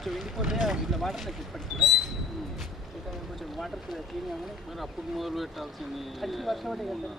కొంచెం ఎండిపోతే ఇట్లా వాటర్ లెక్క ఇప్పటికి కూడా. కొంచెం వాటర్ క్లీన్ మరి అప్పుడు మొదలు పెట్టాల్సింది అది వర్షం పడే కదా.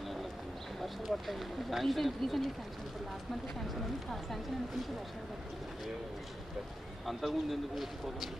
వర్షం పడతాయి రీసెంట్ రీసెంట్లీ శాంక్షన్ ఇప్పుడు లాస్ట్ మంత్ శాంక్షన్ అని శాంక్షన్ అనుకుంటే వర్షాలు పడుతుంది అంతకుముందు ఎందుకు పెట్టుకోవాలి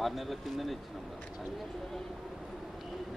ఆరు నెలల కిందనే ఇచ్చినాం కదా.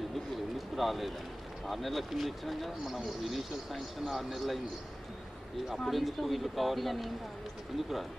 ఎందుకు ఎందుకు రాలేదని ఆరు నెలల కింద ఇచ్చినాం కదా. మనం ఇనీషియల్ శాంక్షన్ ఆరు నెలలు అయింది. ఈ- అప్పుడు ఎందుకు వీళ్ళు కవర్ రాలేదు. ఎందుకు రాదు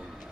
ఉంది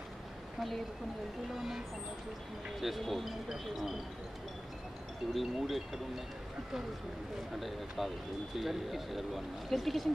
చేసుకున్నారు చేసుకోవచ్చు. ఇప్పుడు ఈ మూడు ఎక్కడ ఉన్నాయి అంటే కాదు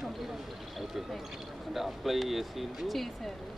కంప్లీట్ అవుతుంది. అయిపోయింది. అంటే అప్లై చేసిండ్రు చేశారు.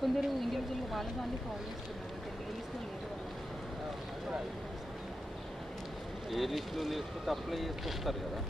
కొందరు ఇండివిజువల్గా వాళ్ళ వాళ్ళు కాల్ చేస్తున్నారు. ఏ లిస్ట్లో లేకపోతే అప్లై చేసుకొస్తారు కదా.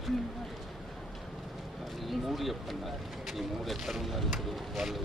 ఈ మూడు చెప్పండి. ఈ మూడు ఎక్కడ ఉన్నారు ఇప్పుడు వాళ్ళు?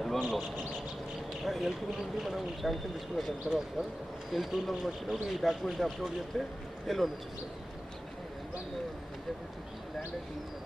ఎల్వన్లో ఎల్ టూ నుండి మనం శాంక్షన్ తీసుకున్న తర్వాత ఎల్ టూలో వచ్చినప్పుడు ఈ డాక్యుమెంట్ అప్లోడ్ చేస్తే ఎల్ వన్ వచ్చేస్తుంది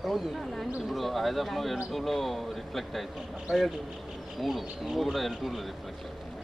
అవును ఇప్పుడు హైదరాబాద్లో ఎల్ టూలో రిఫ్లెక్ట్ అవుతుంది మూడు మూడు కూడా ఎల్ టూలో రిఫ్లెక్ట్ అవుతుంది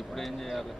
ఇప్పుడు ఏం చేయాలి?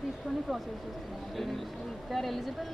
తీసుకుని ప్రాసెస్ చేస్తున్నాను. ఎలిజిబుల్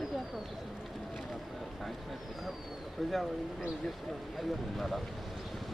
ఉన్నారా?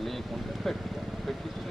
లేకుంటే పెట్టు.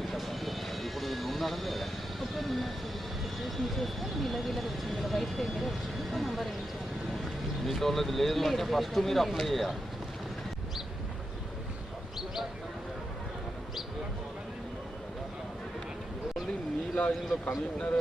చెప్పండి ఇప్పుడు ఉన్నారా లేదా? ఒకరు ఉన్నారు సిచ్యువేషన్ చేస్తే వీళ్ళ వీళ్ళకి వచ్చింది. వీళ్ళ వైఫ్ పేరు మీద వచ్చింది ఆ నెంబర్ వేయించాను మీతో లేదు అంటే ఫస్ట్ మీరు అప్లై చేయాలి ఓన్లీ మీ లాగిన్లో కమిషనర్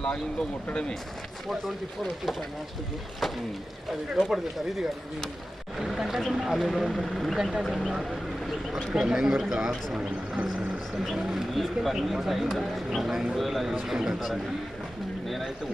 లాగిన్లో కొట్టడమే. ఫోర్ ట్వంటీ ఫోర్ వచ్చేసాను లాస్ట్కి అది లోపలిది సార్ ఇది కాదు ఇది. నేనైతే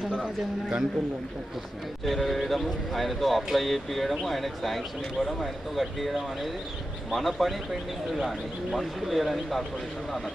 చేరవేయడము ఆయనతో అప్లై చేయించడము ఆయనకు శాంక్షన్ ఇవ్వడం ఆయనతో కట్టియడం అనేది మన పని పెండింగ్ కానీ మనుషులు లేరని కార్పొరేషన్ అనర్థం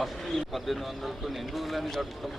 ఫస్ట్ ఈ పద్దెనిమిది వందలతో ఎన్ని రోజులని గడుపుతాం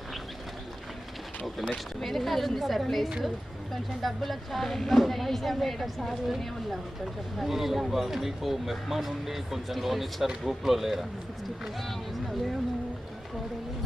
ఓకే నెక్స్ట్ వెనకాల ఉంది సార్ ప్లేస్ కొంచెం డబ్బులు మీకు మెప్మా నుండి కొంచెం లోన్ ఇస్తారు గ్రూప్లో లేరా?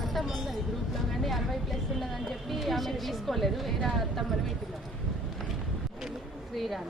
అత్తమ్మ ఉన్నది గ్రూప్లో కానీ అరవై ప్లస్ ఉన్నదని చెప్పి ఆమె తీసుకోలేదు. వేరే అత్తమ్మని పెట్టినాం శ్రీరామ.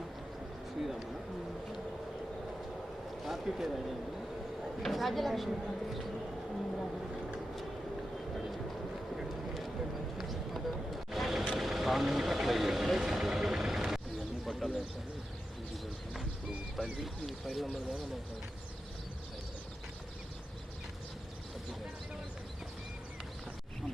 రాజలక్ష్మి. ఇవన్నీ పట్టాలి ఇప్పుడు ఫైల్ నెంబర్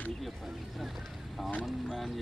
మీరు చెప్పండి కామన్ మ్యాన్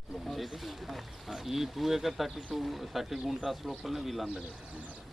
ఈ two acre thirty two thirty guntas లోపలనే వీళ్ళందరూ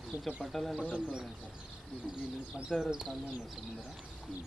కొంచెం పట్టాలలో వీళ్ళు పంచాయతీ కాలనీ ఉంది సార్ ముందర.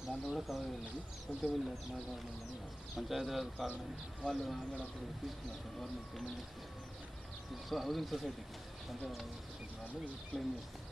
దాంట్లో కూడా కవర్ వెళ్ళదు. కొంచెం వీళ్ళు మా గవర్నమెంట్. పంచాయతీరాజ్ కాలనీ. వాళ్ళు అక్కడ అప్పుడు తీసుకున్నారు government payment so housing society panchayati housing society వాళ్ళు క్లెయిమ్ చేస్తారు.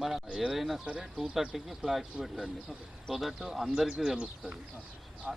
మరి ఏదైనా సరే టూ థర్టీకి ఫ్లాగ్స్ పెట్టండి. సో దట్ అందరికీ తెలుస్తుంది.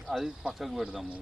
అది పక్కకు పెడదాము.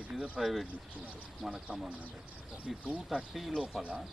ఇట్ ఈస్ ప్రైవేట్ డిస్ట్రిక్ట్ మనకు సంబంధం. లేదు. ఈ టూ థర్టీ లోపల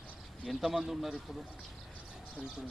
ఎంతమంది ఉన్నారు ఇప్పుడు? ఇప్పుడు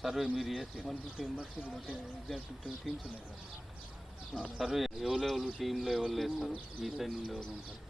సర్వే మీరు చేసి. One fifty members exact teams ఉన్నాయి సార్ సర్వే ఎవరు ఎవరు టీంలో ఎవరు వేస్తారు మీ సైడ్ నుండి ఎవరు ఉంటారు?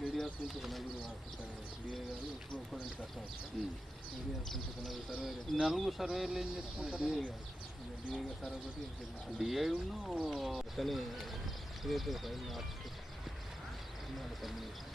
ఏడియాస్ నుంచి నలుగురు డిఏ గారు ఇప్పుడు ఒక్కరికి కష్టం ఏడియాస్ నుంచి నలుగురు సర్వే నలుగురు సర్వేలు ఏం చేసుకుంటారు డిఏ గారు. డిఏ గారు సార్ ఒకటి కానీ ఫైన్ ఆర్టిస్ట్ కమ్యూనికేషన్